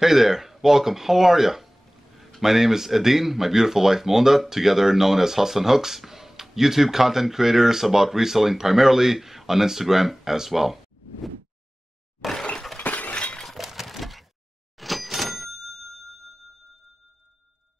Hey there, welcome. How are you? My name is Edin, my beautiful wife Melinda, together known as Hustlin' Hooks, YouTube content creators about reselling primarily on Instagram as well.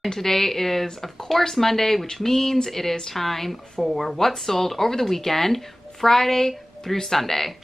And today is, of course, Monday, which means it is time for what's sold over the weekend, Friday through Sunday.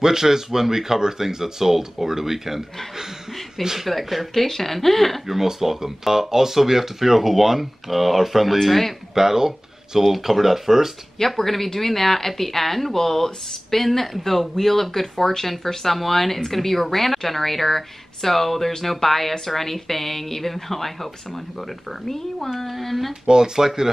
Which is when we cover things that sold over the weekend. Thank you for that clarification. You're most welcome. Uh, also, we have to figure out who won uh, our friendly right. battle. So we'll cover that first. Yep, we're gonna be doing that at the end. We'll spin the wheel of good fortune for someone. It's mm -hmm. gonna be a random generator, so there's no bias or anything, even though I hope someone who voted for me won. Well, it's likely to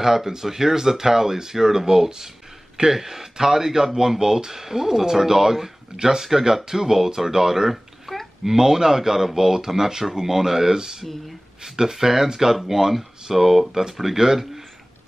happen. So here's the tallies, here are the votes. Okay, Toddy got one vote, Ooh. that's our dog. Jessica got two votes, our daughter. Okay. Mona got a vote, I'm not sure who Mona is. Yeah. The fans got one, so that's pretty good.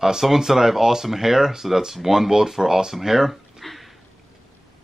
Uh, someone said I have awesome hair, so that's one vote for awesome hair.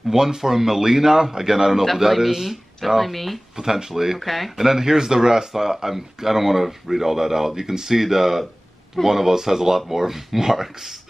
One for Melina. Again, I don't know Definitely who that me. is. Definitely uh, me. Potentially. Okay. And then here's the rest. I, I'm. I don't want to read all that out. You can see the one of us has a lot more marks.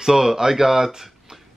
So I got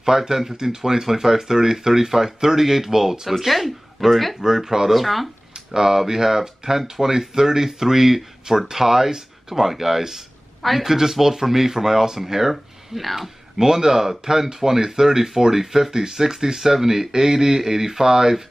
5, 10, 15, 20, 25, 30, 35, 38 votes. That's which good. That's very, good. very proud of. Strong. Uh, we have 10, 20, 33 for ties. Come on, guys. I, you could just vote for me for my awesome hair. No. Melinda, 10, 20, 30, 40, 50, 60, 70, 80, 85,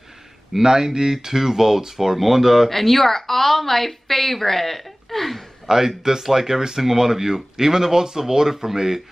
92 votes for Melinda. And you are all my favorite. I dislike every single one of you. Even the votes that voted for me.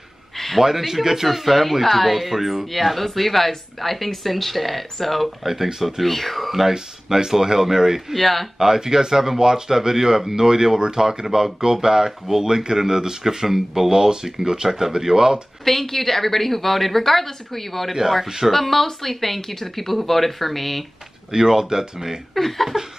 Why didn't you get your family Levi's. to vote for you? Yeah, those Levi's, I think cinched it, so. I think so too. nice, nice little Hail Mary. Yeah. Uh, if you guys haven't watched that video, have no idea what we're talking about, go back. We'll link it in the description below so you can go check that video out. Thank you to everybody who voted, regardless of who you voted yeah, for. for sure. But mostly thank you to the people who voted for me. You're all dead to me.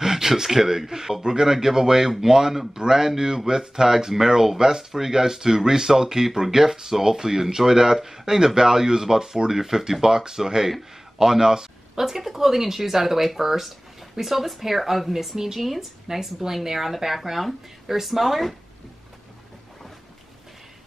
Just kidding. We're gonna give away one brand new with tags Merrell vest for you guys to resell, keep, or gift. So hopefully you enjoy that. I think the value is about 40 to 50 bucks. So hey, on us. Let's get the clothing and shoes out of the way first. We sold this pair of Miss Me jeans. Nice bling there on the background. They're smaller,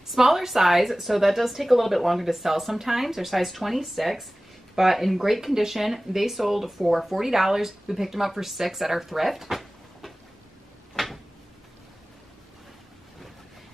smaller size, so that does take a little bit longer to sell sometimes. They're size 26 but in great condition. They sold for $40. We picked them up for six at our thrift.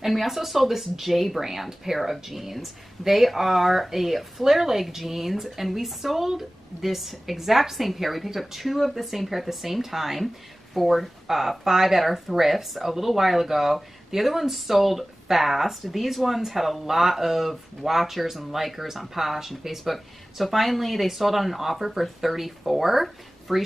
And we also sold this J brand pair of jeans. They are a flare leg jeans and we sold this exact same pair. We picked up two of the same pair at the same time for uh, five at our thrifts a little while ago. The other one sold fast. These ones had a lot of watchers and likers on Posh and Facebook. So finally they sold on an offer for 34, free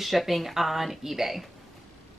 shipping on eBay.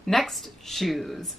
Next, shoes.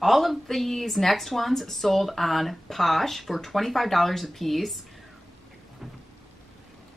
All of these next ones sold on Posh for $25 a piece.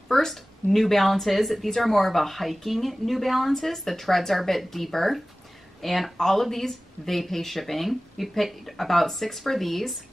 First, New Balances. These are more of a hiking New Balances. The treads are a bit deeper. And all of these, they pay shipping. We paid about six for these.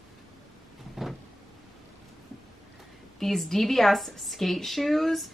These DVS skate shoes,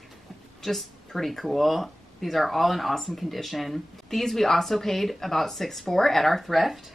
just pretty cool. These are all in awesome condition. These we also paid about six for at our thrift.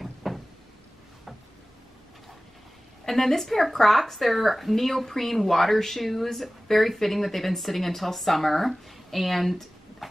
And then this pair of Crocs, they're neoprene water shoes, very fitting that they've been sitting until summer. And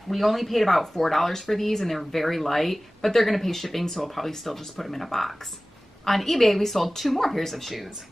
we only paid about $4 for these and they're very light, but they're gonna pay shipping, so we'll probably still just put them in a box. On eBay, we sold two more pairs of shoes.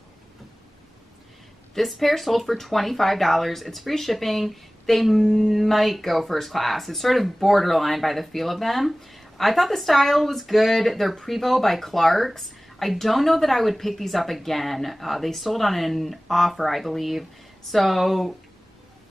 This pair sold for $25. It's free shipping. They might go first class. It's sort of borderline by the feel of them. I thought the style was good. They're Privo by Clarks. I don't know that I would pick these up again. Uh, they sold on an offer, I believe. So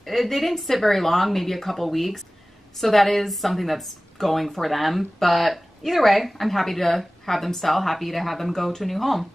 eh, they didn't sit very long, maybe a couple weeks. So that is something that's going for them. But either way, I'm happy to have them sell, happy to have them go to a new home.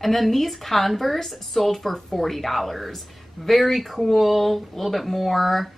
And then these Converse sold for $40. Very cool, a little bit more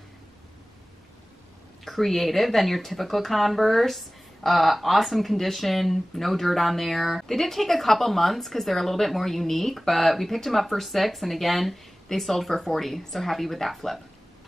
creative than your typical Converse. Uh, awesome condition, no dirt on there. They did take a couple months because they're a little bit more unique, but we picked them up for six, and again, they sold for 40 so happy with that flip.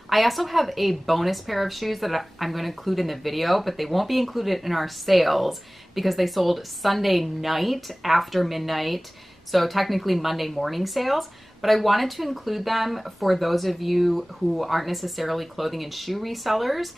I also have a bonus pair of shoes that I'm going to include in the video, but they won't be included in our sales because they sold Sunday night after midnight, so technically Monday morning sales. But I wanted to include them for those of you who aren't necessarily clothing and shoe resellers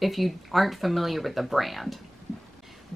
if you aren't familiar with the brand.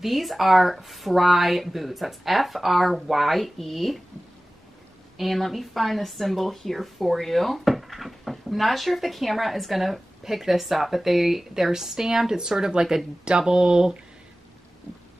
These are Frye boots. That's F R Y E. And let me find the symbol here for you. I'm not sure if the camera is going to pick this up, but they they're stamped. It's sort of like a double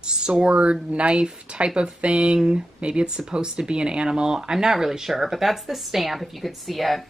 sword knife type of thing. Maybe it's supposed to be an animal. I'm not really sure, but that's the stamp if you could see it.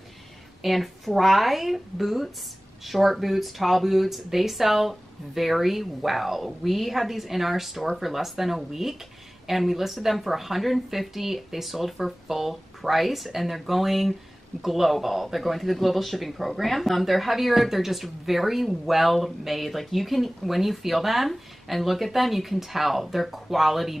And Frye boots, short boots, tall boots, they sell very well. We had these in our store for less than a week and we listed them for 150. They sold for full price and they're going global. They're going through the global shipping program. Um, they're heavier. They're just very well made. Like you can, when you feel them and look at them, you can tell they're quality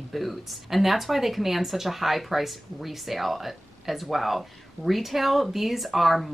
boots. And that's why they command such a high price resale uh, as well. Retail, these are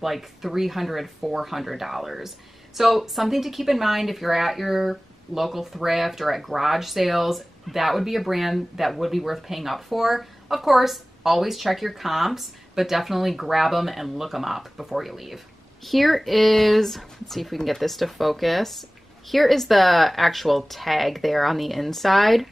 like $300, $400. So something to keep in mind if you're at your local thrift or at garage sales, that would be a brand that would be worth paying up for. Of course, always check your comps but definitely grab them and look them up before you leave. Here is, let's see if we can get this to focus. Here is the actual tag there on the inside.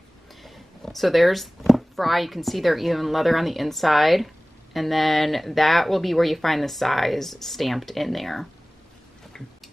So there's Frye, you can see they're even leather on the inside. And then that will be where you find the size stamped in there.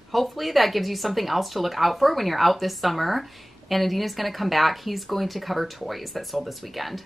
Hopefully that gives you something else to look out for when you're out this summer and Edin's going to come back. He's going to cover toys that sold this weekend.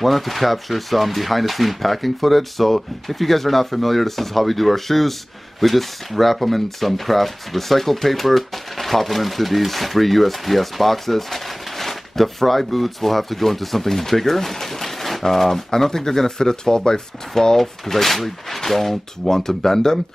Wanted to capture some behind the scene packing footage. So if you guys are not familiar, this is how we do our shoes. We just wrap them in some craft recycled paper, pop them into these three USPS boxes. The Frye boots will have to go into something bigger. Um, I don't think they're going to fit a 12 by 12 because I really don't want to bend them.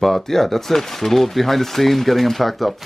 But yeah, that's it. A little behind the scene, getting them packed up.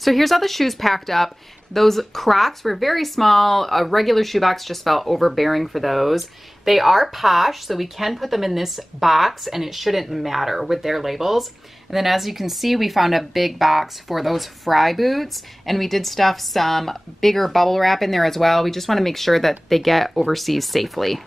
So here's how the shoes packed up. Those Crocs were very small. A regular shoebox just felt overbearing for those. They are posh, so we can put them in this box and it shouldn't matter with their labels. And then as you can see, we found a big box for those Frye boots and we did stuff some bigger bubble wrap in there as well. We just want to make sure that they get overseas safely.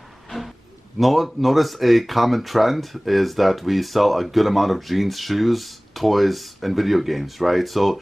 Notice a common trend is that we sell a good amount of jeans, shoes, toys, and video games, right? So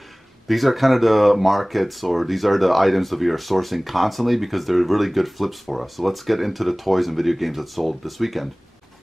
these are kind of the markets or these are the items that we are sourcing constantly because they're really good flips for us. So let's get into the toys and video games that sold this weekend.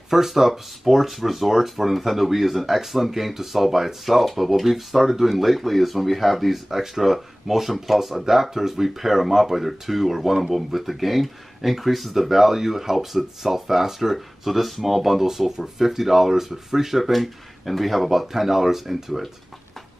First up, Sports Resort for Nintendo Wii is an excellent game to sell by itself, but what we've started doing lately is when we have these extra Motion Plus adapters, we pair them up, either two or one of them with the game, increases the value, helps it sell faster. So this small bundle sold for $50 with free shipping, and we have about $10 into it.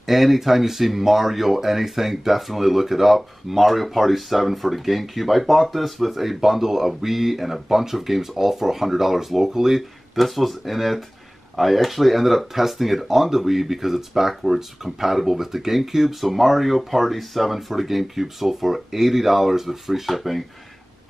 Anytime you see Mario anything, definitely look it up. Mario Party 7 for the GameCube. I bought this with a bundle of Wii and a bunch of games all for $100 locally. This was in it. I actually ended up testing it on the Wii because it's backwards compatible with the GameCube. So Mario Party 7 for the GameCube sold for $80 with free shipping.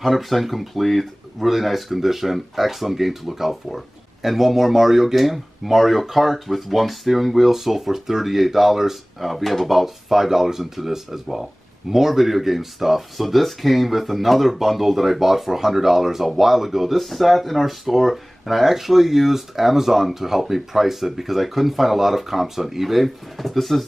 100% complete, really nice condition, excellent game to look out for. And one more Mario game, Mario Kart with one steering wheel sold for $38. Uh, we have about $5 into this as well. More video game stuff. So this came with another bundle that I bought for $100 a while ago. This sat in our store and I actually used Amazon to help me price it because I couldn't find a lot of comps on eBay. This is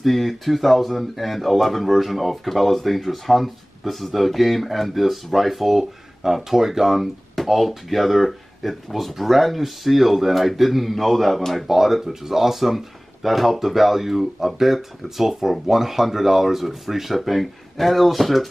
the 2011 version of Cabela's Dangerous Hunt. This is the game and this rifle, uh, toy gun all together. It was brand new sealed and I didn't know that when I bought it, which is awesome. That helped the value a bit. It sold for $100 with free shipping and it'll ship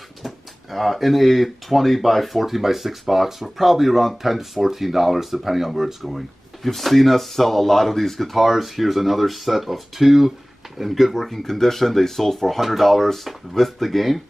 uh, in a 20 by 14 by 6 box for probably around 10 to $14 depending on where it's going. You've seen us sell a lot of these guitars. Here's another set of two in good working condition. They sold for $100 with the game,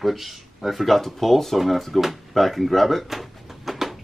which I forgot to pull, so I'm gonna have to go back and grab it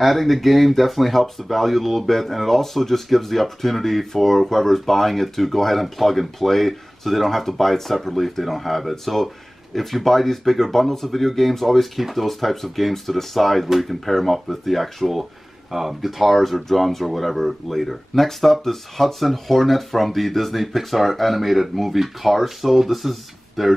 adding the game definitely helps the value a little bit and it also just gives the opportunity for whoever is buying it to go ahead and plug and play so they don't have to buy it separately if they don't have it. So if you buy these bigger bundles of video games, always keep those types of games to the side where you can pair them up with the actual um, guitars or drums or whatever later. Next up, this Hudson Hornet from the Disney Pixar animated movie Cars So This is their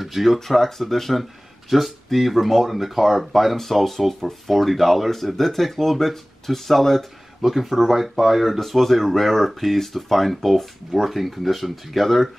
Geotrax edition. Just the remote and the car by themselves sold for $40. It did take a little bit to sell it. Looking for the right buyer. This was a rarer piece to find both working condition together.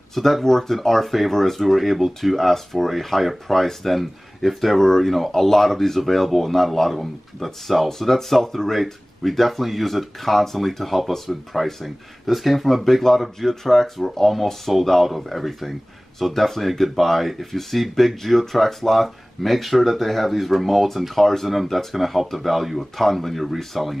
So that worked in our favor as we were able to ask for a higher price than if there were, you know, a lot of these available and not a lot of them that sell. So that sell-through rate we definitely use it constantly to help us with pricing. This came from a big lot of Geotrax. We're almost sold out of everything. So definitely a good buy. If you see big Geotrax lot, make sure that they have these remotes and cars in them. That's going to help the value a ton when you're reselling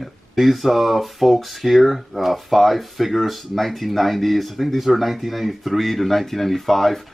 it. These uh, folks here, uh, five figures, 1990s. I think these are 1993 to 1995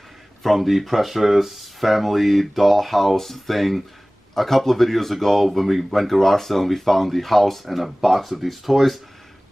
from the Precious Family Dollhouse thing a couple of videos ago when we went garage sale and we found the house and a box of these toys.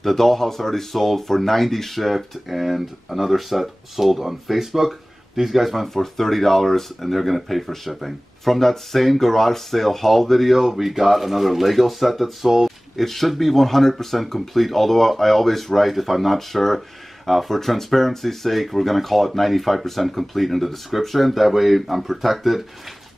The dollhouse already sold for 90 shipped and another set sold on Facebook. These guys went for $30 and they're going to pay for shipping. From that same garage sale haul video, we got another Lego set that sold. It should be 100% complete, although I always write if I'm not sure. Uh, for transparency's sake, we're going to call it 95% complete in the description. That way I'm protected.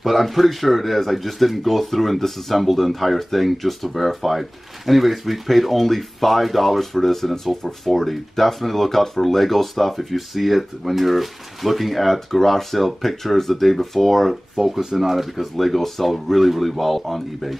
But I'm pretty sure it is. I just didn't go through and disassemble the entire thing just to verify. Anyways, we paid only $5 for this and it sold for 40 Definitely look out for Lego stuff if you see it when you're looking at garage sale pictures the day before. Focus in on it because Legos sell really, really well on eBay.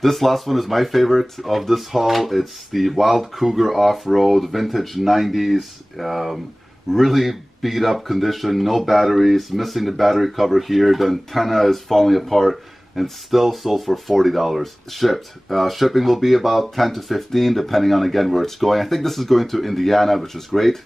This last one is my favorite of this haul. It's the Wild Cougar Off-Road Vintage 90s. Um, really beat up condition, no batteries, missing the battery cover here, the antenna is falling apart and still sold for $40 shipped. Uh, shipping will be about 10 to 15 depending on again where it's going. I think this is going to Indiana which is great.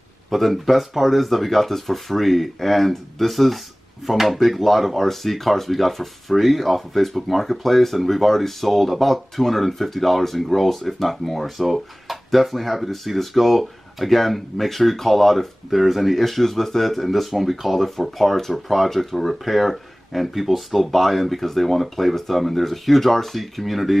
But the best part is that we got this for free and this is from a big lot of RC cars we got for free off of Facebook Marketplace and we've already sold about $250 in gross if not more. So definitely happy to see this go. Again, make sure you call out if there's any issues with it. And this one we called it for parts or project or repair and people still buy in because they want to play with them. And there's a huge RC community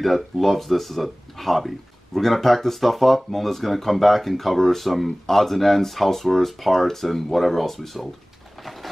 that loves this as a hobby. We're going to pack this stuff up. Mona's going to come back and cover some odds and ends, housewares, parts, and whatever else we sold.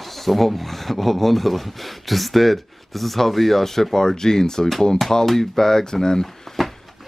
So what Mona just did, this is how we uh, ship our jeans. So we pull in poly bags and then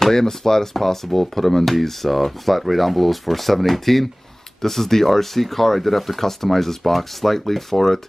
lay them as flat as possible, put them in these uh, flat rate envelopes for 718. This is the RC car. I did have to customize this box slightly for it.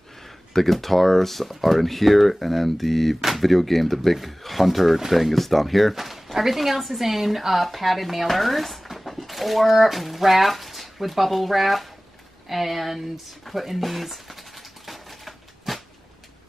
The guitars are in here, and then the video game, the big hunter thing is down here. Everything else is in uh, padded mailers or wrapped with bubble wrap and put in these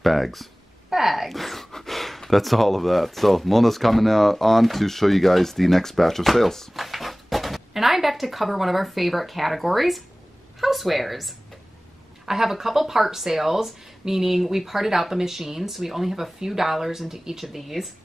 bags. Bags. that's all of that. So Mona's coming uh, on to show you guys the next batch of sales. And I'm back to cover one of our favorite categories, housewares. I have a couple part sales, meaning we parted out the machines, so we only have a few dollars into each of these.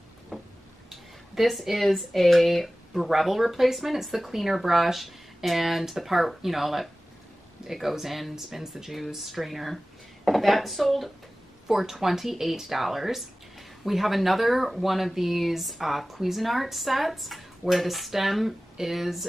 This is a Breville replacement. It's the cleaner brush and the part, you know, that it goes in, spins the juice, strainer. That sold for $28. We have another one of these uh, Cuisinart sets where the stem is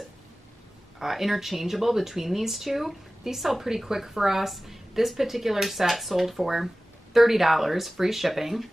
uh, interchangeable between these two. These sell pretty quick for us. This particular set sold for $30, free shipping.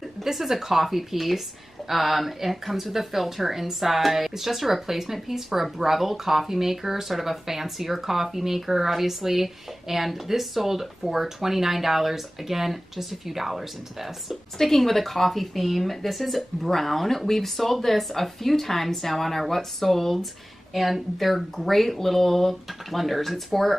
This is a coffee piece. Um, it comes with a filter inside. It's just a replacement piece for a Breville coffee maker, sort of a fancier coffee maker, obviously. And this sold for $29. Again, just a few dollars into this. Sticking with a coffee theme, this is Braun. We've sold this a few times now on our What Sold and they're great little blenders. It's for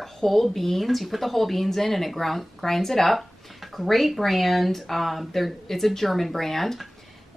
whole beans. You put the whole beans in and it ground, grinds it up. Great brand. Um, it's a German brand.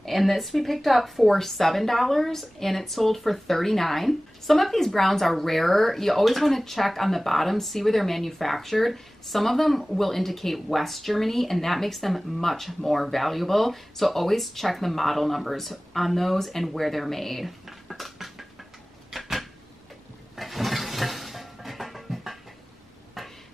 And this we picked up for $7 and it sold for 39 Some of these Brauns are rarer. You always want to check on the bottom, see where they're manufactured. Some of them will indicate West Germany and that makes them much more valuable. So always check the model numbers on those and where they're made.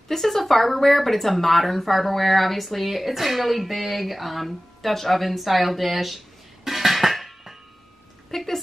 This is a Farberware, but it's a modern Farberware, obviously. It's a really big um, Dutch oven style dish.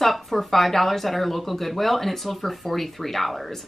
Up for $5 at our local Goodwill and it sold for $43.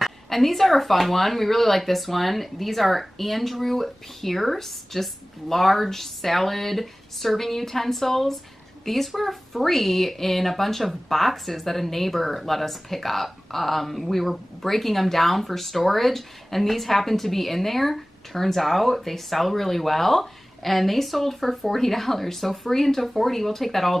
And these are a fun one. We really like this one. These are Andrew Pearce, just large salad serving utensils. These were free in a bunch of boxes that a neighbor let us pick up. Um, we were breaking them down for storage, and these happened to be in there. Turns out they sell really well, and they sold for $40. So free into 40, we'll take that all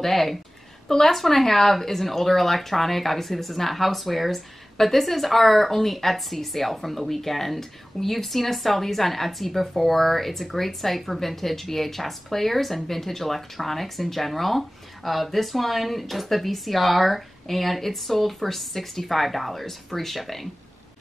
day. The last one I have is an older electronic. Obviously, this is not housewares, but this is our only Etsy sale from the weekend. You've seen us sell these on Etsy before. It's a great site for vintage VHS players and vintage electronics in general. Uh, this one, just the VCR, and it's sold for $65, free shipping.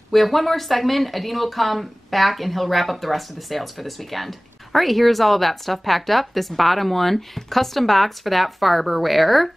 We have one more segment. Edin will come back and he'll wrap up the rest of the sales for this weekend. All right, here's all of that stuff packed up. This bottom one, custom box for that Farberware.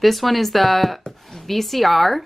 This one is the VCR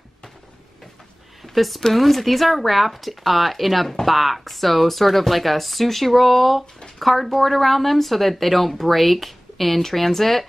the spoons, these are wrapped uh, in a box, so sort of like a sushi roll cardboard around them so that they don't break in transit.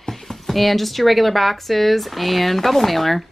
And just your regular boxes and bubble mailer.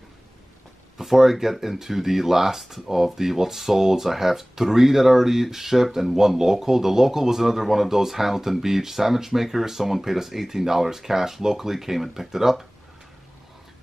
Before I get into the last of the what solds, I have three that already shipped and one local. The local was another one of those Hamilton Beach sandwich makers. Someone paid us $18 cash locally, came and picked it up.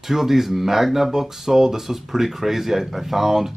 Two of these manga books sold. This was pretty crazy. I, I found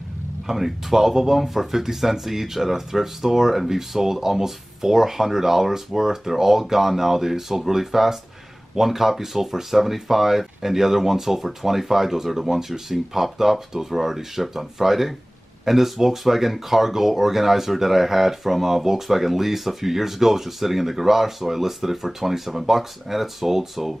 how many? 12 of them for 50 cents each at a thrift store and we've sold almost $400 worth. They're all gone now. They sold really fast. One copy sold for 75 and the other one sold for 25 those are the ones you're seeing popped up. Those were already shipped on Friday. And this Volkswagen cargo organizer that I had from a Volkswagen lease a few years ago was just sitting in the garage so I listed it for 27 bucks and it sold. So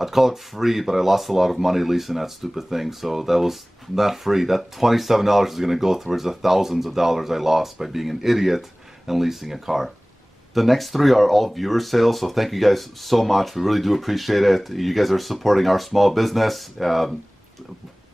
I'd call it free but I lost a lot of money leasing that stupid thing so that was not free. That $27 is going to go towards the thousands of dollars I lost by being an idiot and leasing a car. The next three are all viewer sales, so thank you guys so much. We really do appreciate it. You guys are supporting our small business. Um,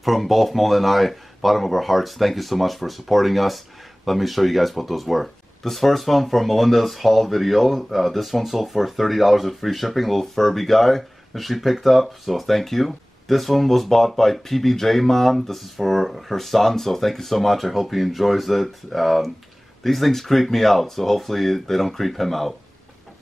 from both Mona and I, bottom of our hearts, thank you so much for supporting us. Let me show you guys what those were. This first one from Melinda's haul video. Uh, this one sold for $30 with free shipping, little Furby guy that she picked up, so thank you. This one was bought by PBJ Mom. This is for her son, so thank you so much. I hope he enjoys it. Um, these things creep me out, so hopefully they don't creep him out.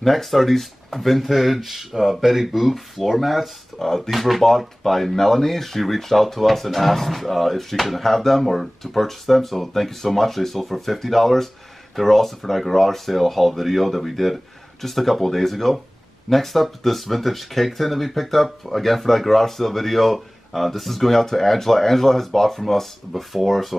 Next are these vintage uh, Betty Boop floor mats. Uh, these were bought by Melanie. She reached out to us and asked uh, if she could have them or to purchase them, so thank you so much. They sold for $50. They were also for that garage sale haul video that we did just a couple of days ago. Next up, this vintage cake tin that we picked up, again for that garage sale video. Uh, this is going out to Angela. Angela has bought from us before, so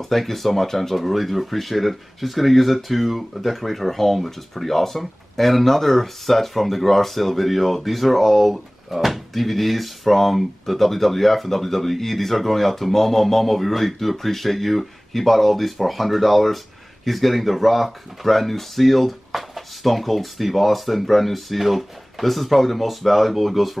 thank you so much, Angela. We really do appreciate it. She's going to use it to decorate her home, which is pretty awesome. And another set from the garage sale video. These are all uh, DVDs from the WWF and WWE. These are going out to Momo. Momo, we really do appreciate you. He bought all these for $100. He's getting The Rock, brand new sealed. Stone Cold Steve Austin, brand new sealed. This is probably the most valuable. It goes for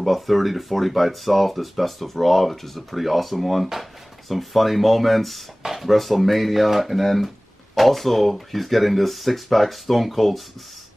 about 30 to 40 by itself. This Best of Raw, which is a pretty awesome one. Some funny moments, WrestleMania, and then also he's getting this six-pack Stone Cold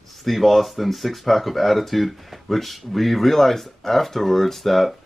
Steve Austin six-pack of Attitude, which we realized afterwards that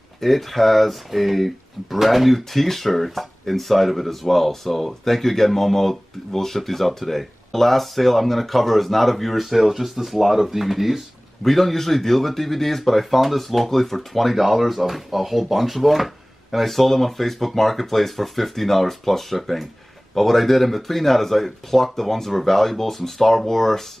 it has a brand new t-shirt inside of it as well. So thank you again, Momo. We'll ship these out today. The last sale I'm going to cover is not a viewer sale, it's just this lot of DVDs. We don't usually deal with DVDs, but I found this locally for $20, a, a whole bunch of them, and I sold them on Facebook Marketplace for $15 plus shipping. But what I did in between that is I plucked the ones that were valuable, some Star Wars,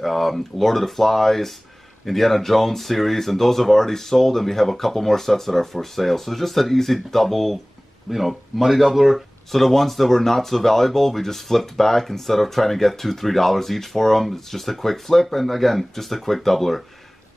um, Lord of the Flies, Indiana Jones series, and those have already sold, and we have a couple more sets that are for sale. So it's just an easy double, you know, money doubler. So the ones that were not so valuable, we just flipped back instead of trying to get two, three dollars each for them. It's just a quick flip, and again, just a quick doubler.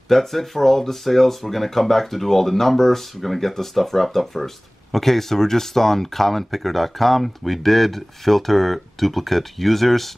That's it for all of the sales. We're going to come back to do all the numbers. We're going to get this stuff wrapped up first. Okay, so we're just on commentpicker.com. We did filter duplicate users.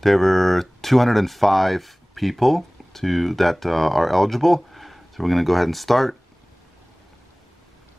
There were 205 people to that uh, are eligible. So we're going to go ahead and start.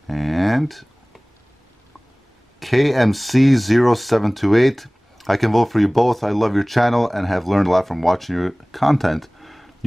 And KMC0728. I can vote for you both. I love your channel and have learned a lot from watching your content.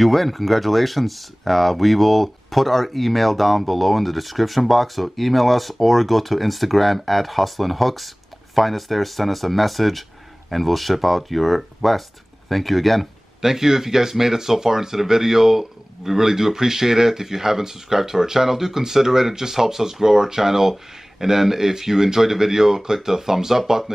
You win. Congratulations. Uh, we will put our email down below in the description box. So email us or go to Instagram at Hustlin' Hooks. Find us there, send us a message, and we'll ship out your vest. Thank you again. Thank you if you guys made it so far into the video. We really do appreciate it. If you haven't subscribed to our channel, do consider it. It just helps us grow our channel. And then if you enjoyed the video, click the thumbs up button.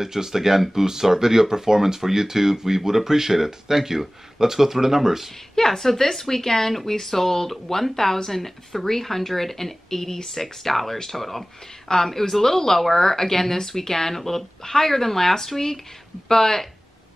It just again boosts our video performance for YouTube. We would appreciate it. Thank you. Let's go through the numbers. Yeah, so this weekend we sold $1,386 total. Um, it was a little lower again this weekend, a little higher than last week, but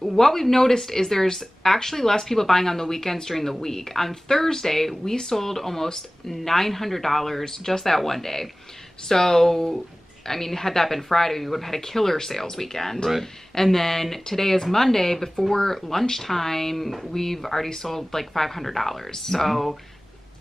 what we've noticed is there's actually less people buying on the weekends during the week. On Thursday, we sold almost $900 just that one day. So I mean, had that been Friday, we would have had a killer sales weekend. Right. And then today is Monday. Before lunchtime, we've already sold like $500. Mm-hmm. So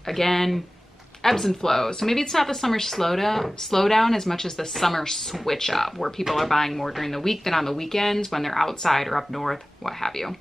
again, ebbs and flows. So maybe it's not the summer slowdown, slowdown as much as the summer switch up, where people are buying more during the week than on the weekends when they're outside or up north, what have you.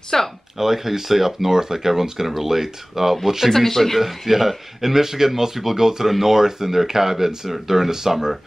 So I like how you say up north, like everyone's going to relate. Uh, what she means by the, yeah, in Michigan, most people go to the north in their cabins during the summer.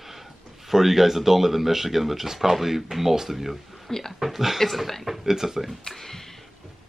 For you guys that don't live in Michigan, which is probably most of you. Yeah, it's a thing. it's a thing.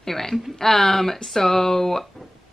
Anyway, um, so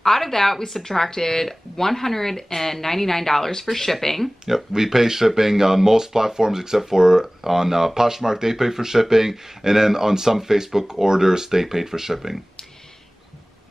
out of that, we subtracted $199 for shipping. Yep, we pay shipping on most platforms except for on uh, Poshmark, they pay for shipping, and then on some Facebook orders, they paid for shipping.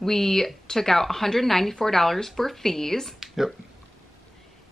We took out $194 for fees. Yep.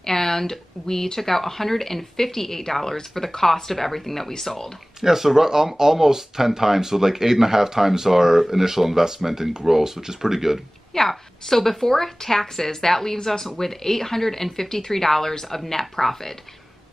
And we took out $158 for the cost of everything that we sold. Yeah, so um, almost 10 times, so like eight and a half times our initial investment in gross, which is pretty good. Yeah, so before taxes, that leaves us with $853 of net profit.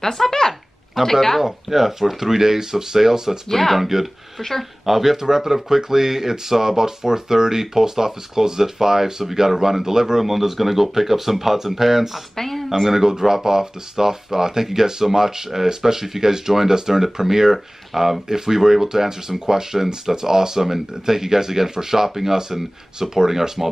That's not bad. I'll Not bad that. at all. Yeah, for three days of sales, that's pretty yeah, darn good. For sure. Uh, we have to wrap it up quickly. It's uh, about 4.30. Post office closes at 5, so we got to run and deliver. Melinda's going to go pick up some pots and pans. Pots and pans. I'm going to go drop off the stuff. Uh, thank you guys so much, uh, especially if you guys joined us during the premiere. Um, if we were able to answer some questions, that's awesome. And thank you guys again for shopping us and supporting our small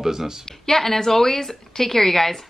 business. Yeah, and as always, take care, you guys.